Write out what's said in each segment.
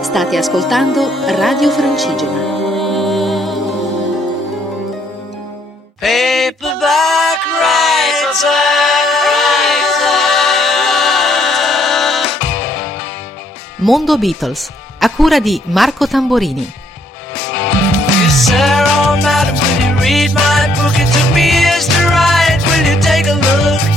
State ascoltando Radio Francigena. Paperback writer. Mondo Beatles, a cura di Marco Tamborini.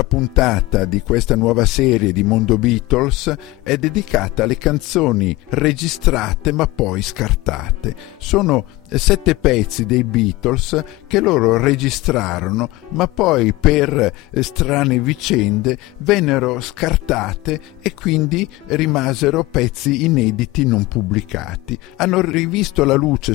Quinta puntata di questa nuova serie di Mondo Beatles è dedicata alle canzoni registrate ma poi scartate. Sono sette pezzi dei Beatles che loro registrarono, ma poi per eh, strane vicende vennero scartate e quindi rimasero pezzi inediti non pubblicati. Hanno rivisto la luce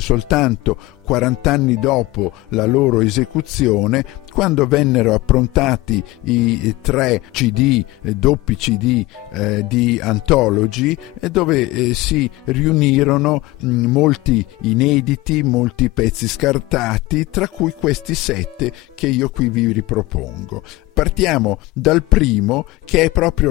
soltanto 40 anni dopo la loro esecuzione, quando vennero approntati i tre CD, eh, doppi CD eh, di Anthology, dove eh, si riunirono mh, molti inediti, molti pezzi scartati, tra cui questi sette che io qui vi ripropongo. Partiamo dal primo che è proprio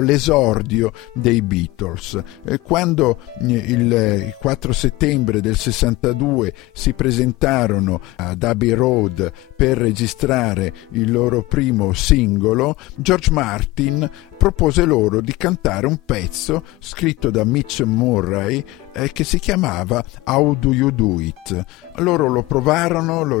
l'esordio dei Beatles. Eh, quando eh, il 4 settembre del 62 si presentarono ad Abbey Road per registrare il loro primo singolo, George Martin propose loro di cantare un pezzo scritto da Mitch Murray eh, che si chiamava How Do You Do It. Loro lo provarono, lo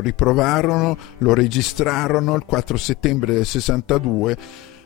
riprovarono, lo registrarono il 4 settembre del 62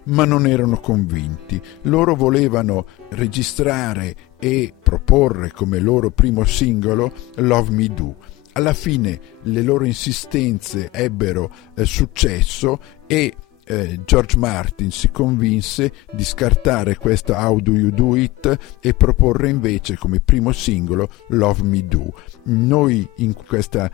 ma non erano convinti. Loro volevano registrare e proporre come loro primo singolo Love Me Do. Alla fine le loro insistenze ebbero eh, successo e eh, George Martin si convinse di scartare questa How Do You Do It e proporre invece come primo singolo Love Me Do. Noi in questa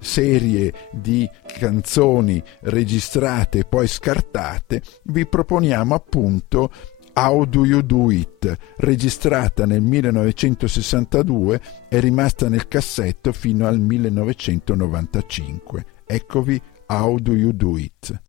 serie di canzoni registrate e poi scartate vi proponiamo appunto How Do You Do It, registrata nel 1962 e rimasta nel cassetto fino al 1995. Eccovi How Do You Do It.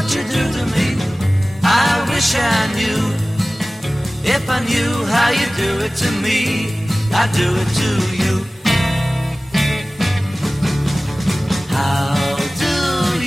What you do to me. I wish I knew. If I knew how you do it to me, I'd do it to you. How do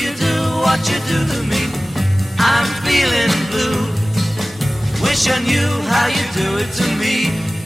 you do what you do to me? I'm feeling blue. Wish I knew how you do it to me,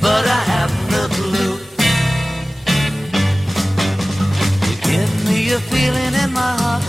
but I haven't a clue. You give me a feeling in my heart,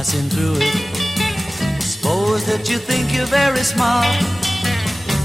passing through it. Suppose that you think you're very smart.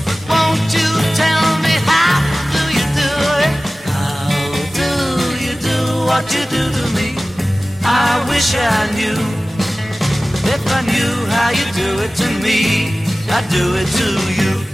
But won't you tell me how do you do it? How do you do what you do to me? I wish I knew. If I knew how you do it to me, I'd do it to you.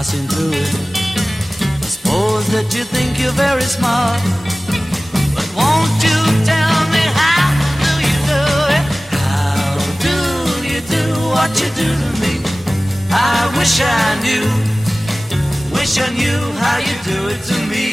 Passing through it. Suppose that you think you're very smart, but won't you tell me how do you do it? How do you do what you do to me? I wish I knew, wish I knew how you do it to me,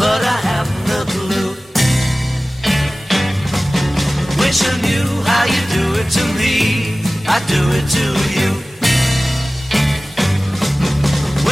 but I haven't a clue. Wish I knew how you do it to me. I do it to you.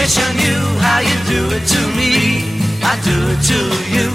Wish I how you do it to me. I do it to you.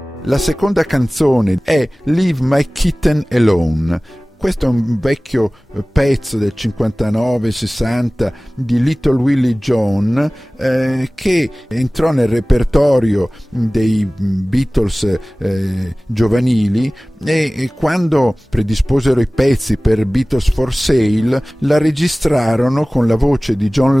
La seconda canzone è Leave My Kitten Alone questo è un vecchio eh, pezzo del 59-60 di Little Willie John eh, che entrò nel repertorio dei Beatles eh, giovanili e, e, quando predisposero i pezzi per Beatles for Sale la registrarono con la voce di John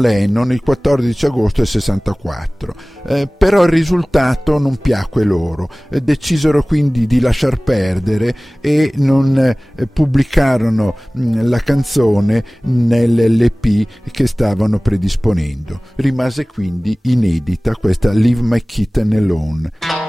Lennon il 14 agosto del 64. Eh, però il risultato non piacque loro, eh, decisero quindi di lasciar perdere e non eh, pubblicarono mh, la canzone nell'LP che stavano predisponendo. Rimase quindi inedita questa Leave My Kitten Alone.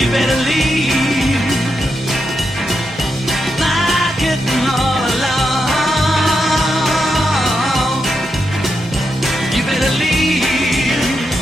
you better leave. All. You better leave.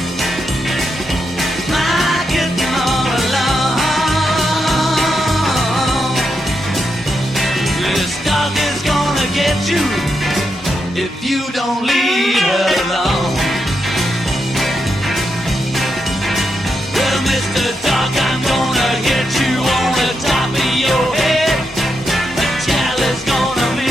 All. This dog is gonna get you if you don't leave her alone.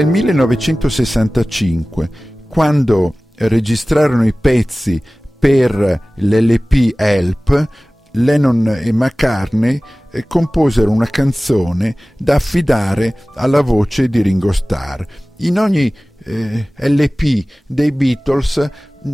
Nel 1965, quando registrarono i pezzi per l'LP Help, Lennon e McCartney eh, composero una canzone da affidare alla voce di Ringo Starr. In ogni eh, LP dei Beatles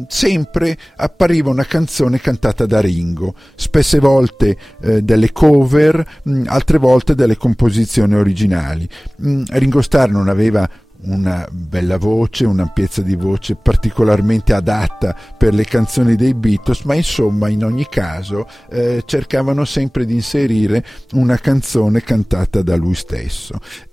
sempre appariva una canzone cantata da Ringo, spesse volte eh, delle cover, mh, altre volte delle composizioni originali. Mh, Ringo Starr non aveva una bella voce, un'ampiezza di voce particolarmente adatta per le canzoni dei Beatles, ma insomma in ogni caso eh, cercavano sempre di inserire una canzone cantata da lui stesso.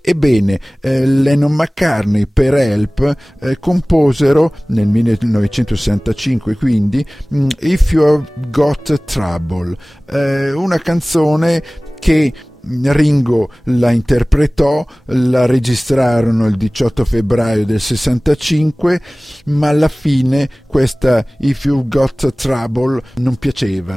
Ebbene, eh, Lennon McCartney per Help eh, composero nel 1965 quindi mm, If You've Got Trouble, eh, una canzone che Ringo la interpretò, la registrarono il 18 febbraio del 65, ma alla fine questa If You Got Trouble non piaceva,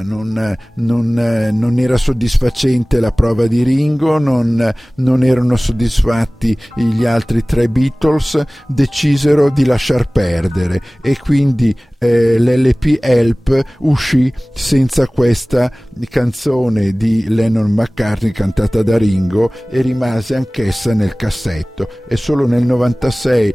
non, non, non era soddisfacente la prova di Ringo, non, non erano soddisfatti gli altri tre Beatles, decisero di lasciar perdere e quindi eh, l'LP Help uscì senza questa canzone di Lennon McCartney cantata da Ringo e rimase anch'essa nel cassetto. E solo nel 96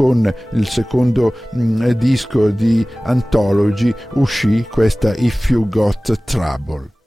con il secondo mh, mm, disco di Anthology uscì questa If You Got Trouble.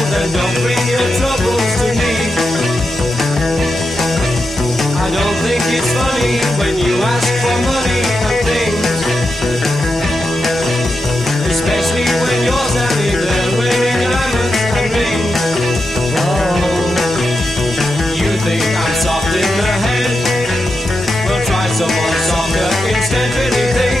someone's opera instead of anything.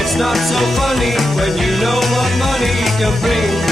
It's not so funny when you know what money can bring.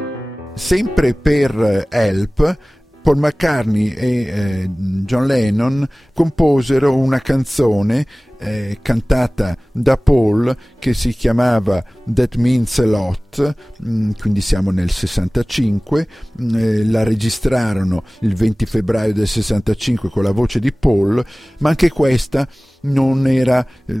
Sempre per Help Paul McCartney e eh, John Lennon composero una canzone eh, cantata da Paul che si chiamava That Means a Lot, mm, quindi siamo nel 65, mh, mm, eh, la registrarono il 20 febbraio del 65 con la voce di Paul, ma anche questa non era eh,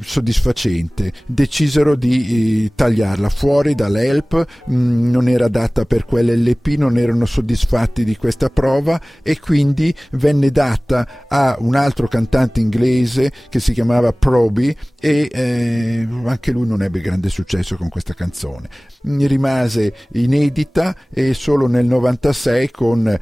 soddisfacente, decisero di eh, tagliarla fuori dall'help, mm, non era data per quell'LP, non erano soddisfatti di questa prova e quindi venne data a un altro cantante inglese che si chiamava Proby e eh, anche lui non ebbe grande successo con questa canzone. Rimase inedita e solo nel 96 con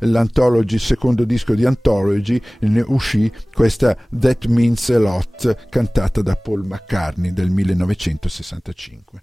il secondo disco di Anthology, uscì questa That Means a Lot cantata da Paul McCartney del 1965.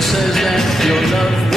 says that your love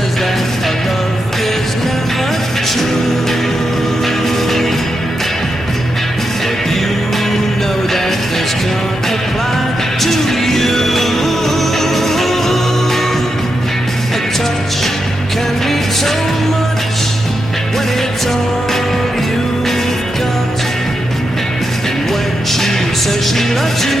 you,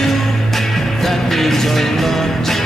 that means a lot.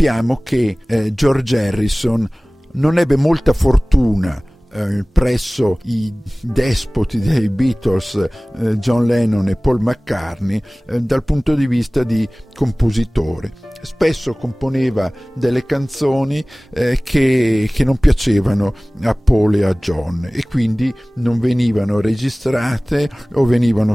Sappiamo che eh, George Harrison non ebbe molta fortuna eh, presso i despoti dei Beatles, eh, John Lennon e Paul McCartney, eh, dal punto di vista di compositore. Spesso componeva delle canzoni eh, che, che, non piacevano a Paul e a John e quindi non venivano registrate o venivano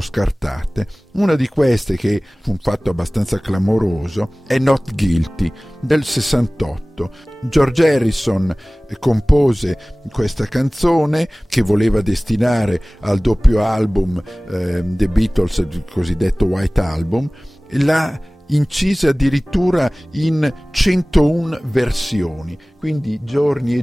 scartate. Una di queste, che fu un fatto abbastanza clamoroso, è Not Guilty del 68. George Harrison compose questa canzone che voleva destinare al doppio album eh, The Beatles, il cosiddetto White Album. La incise addirittura in 101 versioni, quindi giorni e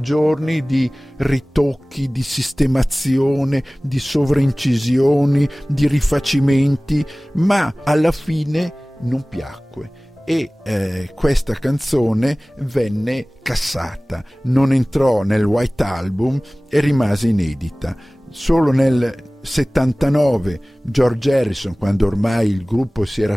giorni di ritocchi, di sistemazione, di sovraincisioni, di rifacimenti, ma alla fine non piacque e eh, questa canzone venne cassata, non entrò nel White Album e rimase inedita. Solo nel 79 George Harrison, quando ormai il gruppo si era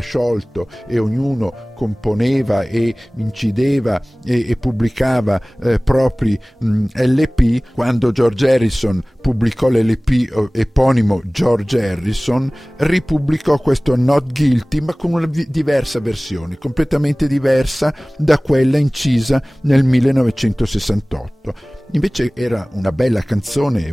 sciolto e ognuno componeva e incideva e, e pubblicava eh, propri mh, LP, quando George Harrison pubblicò l'LP eh, eponimo George Harrison, ripubblicò questo Not Guilty ma con una diversa versione, completamente diversa da quella incisa nel 1968. Invece era una bella canzone,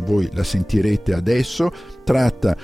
voi la sentirete adesso, tratta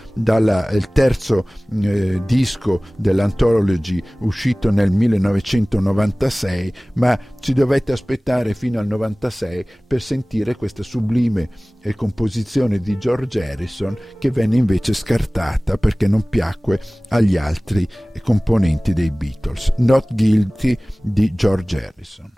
dal terzo eh, disco dell'Anthology uscito nel 1996, ma ci dovete aspettare fino al 96 per sentire questa sublime eh, composizione di George Harrison che venne invece scartata perché non piacque agli altri eh, componenti dei Beatles. Not Guilty di George Harrison.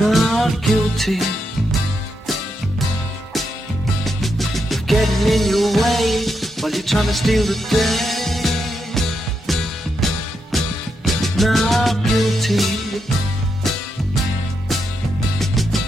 Not guilty of getting in your way while you're trying to steal the day. Not guilty.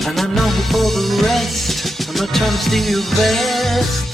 And I know for the rest, I'm not trying to steal your best.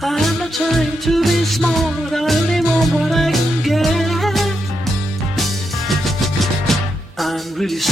I'm not trying to be smart,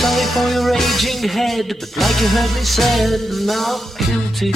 sorry for your raging head, but like you heard me said, not guilty.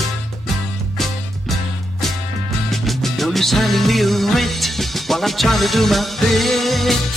No use handing me a writ while I'm trying to do my bit.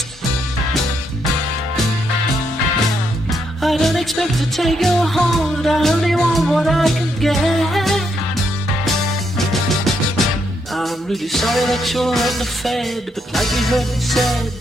I don't expect to take your heart, I only want what I can get. I'm really sorry that you're underfed, but like you heard me said,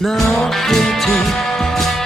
not guilty.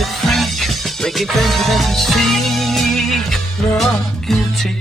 A freak, making friends with every seek, not guilty.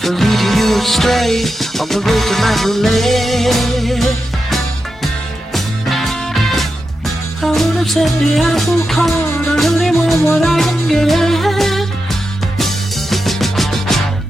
For leading you astray on the road to Mandalay. I would have said the apple card, I only want what I can get.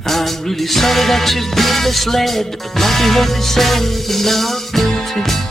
I'm really sorry that you've been misled, but like you heard me say, not guilty.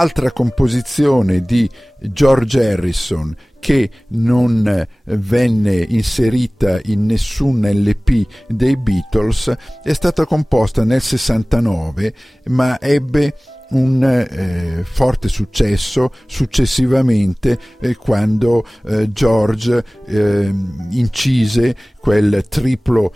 Altra composizione di George Harrison che non venne inserita in nessun LP dei Beatles è stata composta nel 69 ma ebbe un eh, forte successo successivamente eh, quando eh, George eh, incise quel triplo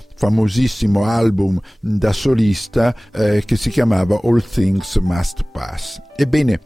famosissimo album da solista eh, che si chiamava All Things Must Pass. Ebbene,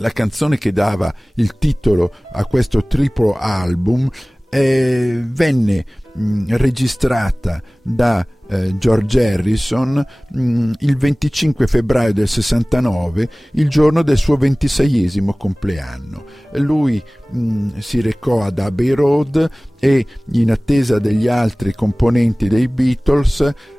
la canzone che dava il titolo a questo triplo album eh, venne mh, registrata da eh, George Harrison mh, il 25 febbraio del 69, il giorno del suo ventiseiesimo compleanno. Lui mh, si recò ad Abbey Road e in attesa degli altri componenti dei Beatles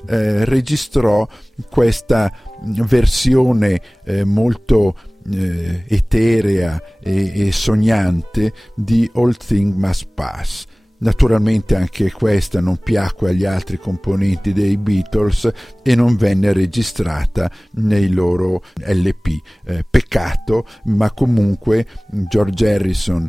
eh, registrò questa versione eh, molto eh, eterea e, e sognante di All Thing Must Pass. Naturalmente anche questa non piacque agli altri componenti dei Beatles e non venne registrata nei loro LP. Eh, peccato, ma comunque George Harrison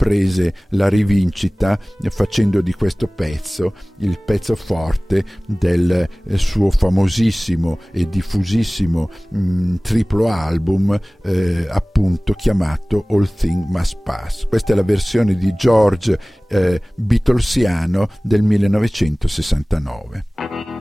prese la rivincita facendo di questo pezzo il pezzo forte del eh, suo famosissimo e diffusissimo mh, mm, triplo album eh, appunto chiamato All Thing Must Pass. Questa è la versione di George eh, Beatlesiano del 1969.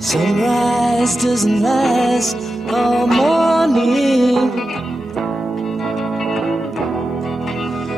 Sunrise doesn't last all morning.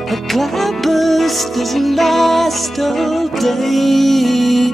A cloudburst doesn't last all day.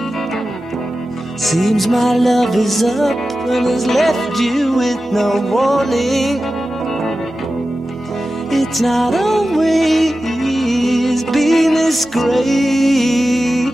Seems my love is up and has left you with no warning. It's not always been this great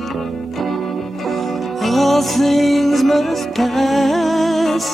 all things must pass.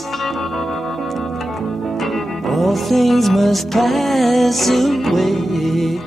All things must pass away.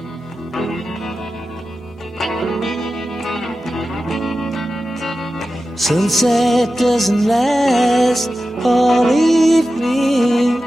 Sunset doesn't last all evening.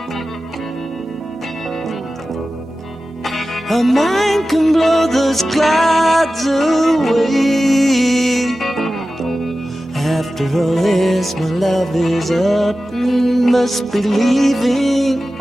A mind can blow those clouds away. After all this, my love is up and must be leaving.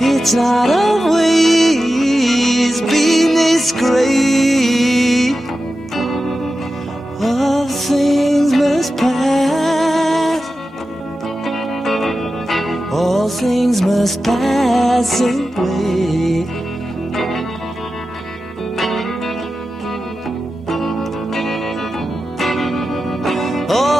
It's not always been this great. All things must pass. All things must pass away.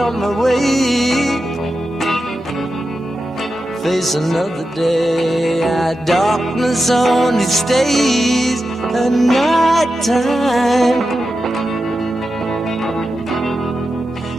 On my way. Face another day, our darkness only stays at night time.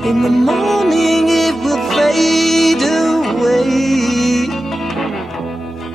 In the morning, it will fade away.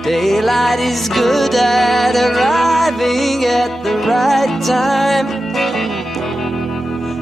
Daylight is good at arriving at the right time.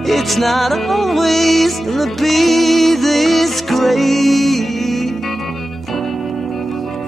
It's not always gonna be this great.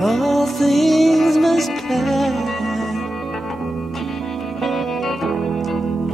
All things must pass.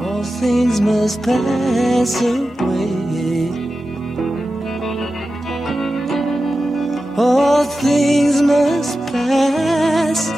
All things must pass away. All things must pass.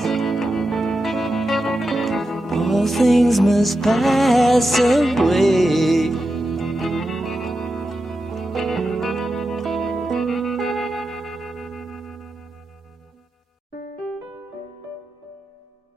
All things must pass away.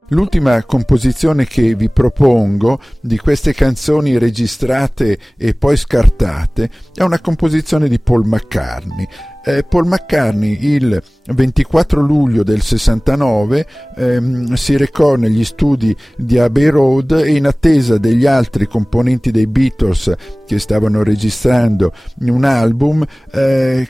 L'ultima composizione che vi propongo di queste canzoni registrate e poi scartate è una composizione di Paul McCartney. Eh, Paul McCartney il 24 luglio del 69 ehm, si recò negli studi di Abbey Road e in attesa degli altri componenti dei Beatles che stavano registrando un album eh,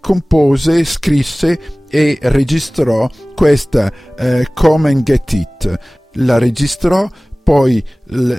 compose, scrisse e registrò questa eh, Come and Get It la registrò, poi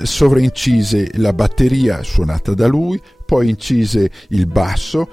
sovraincise la batteria suonata da lui, poi incise il basso,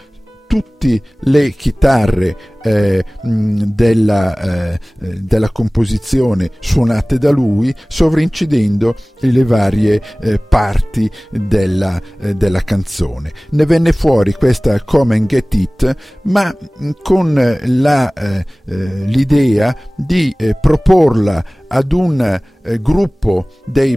tutte le chitarre eh, della, eh, della, composizione suonate da lui, sovrincidendo le varie eh, parti della, eh, della, canzone. Ne venne fuori questa Come and Get It, ma con la, eh, eh, l'idea di proporla ad un gruppo dei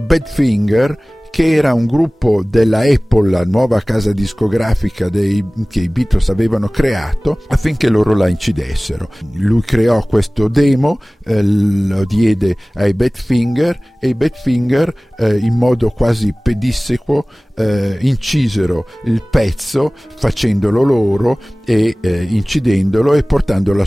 Badfinger che era un gruppo della Apple, la nuova casa discografica dei, che i Beatles avevano creato, affinché loro la incidessero. Lui creò questo demo, eh, lo diede ai Badfinger e i Badfinger eh, in modo quasi pedissequo eh, incisero il pezzo facendolo loro e eh, incidendolo e portandolo a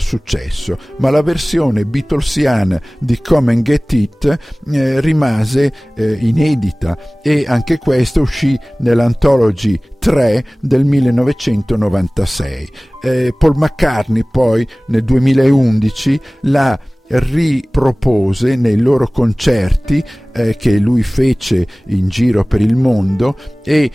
successo, ma la versione Beatlesiana di Come and Get It eh, rimase eh, inedita e anche questa uscì nell'Anthology 3 del 1996. Eh, Paul McCartney poi nel 2011 la ripropose nei loro concerti eh, che lui fece in giro per il mondo e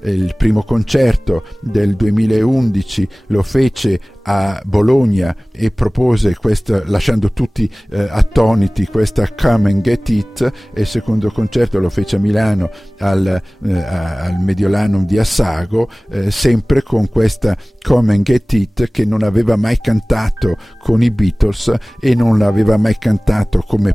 eh, il primo concerto del 2011 lo fece a Bologna e propose questa, lasciando tutti eh, attoniti questa Come and Get It e il secondo concerto lo fece a Milano al, eh, al Mediolanum di Assago eh, sempre con questa Come and Get It che non aveva mai cantato con i Beatles e non l'aveva mai cantato come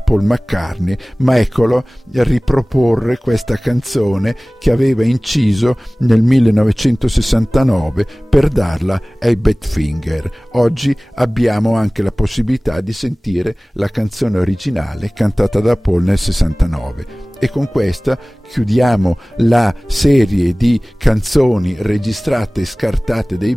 Paul McCartney ma eccolo riproporre questa canzone che aveva inciso nel 1969 per darla ai Badfinger. Oggi abbiamo anche la possibilità di sentire la canzone originale cantata da Paul nel 69 e con questa chiudiamo la serie di canzoni registrate e scartate dei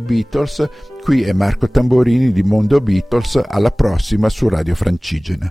Beatles. Qui è Marco Tamborini di Mondo Beatles, alla prossima su Radio Francigena.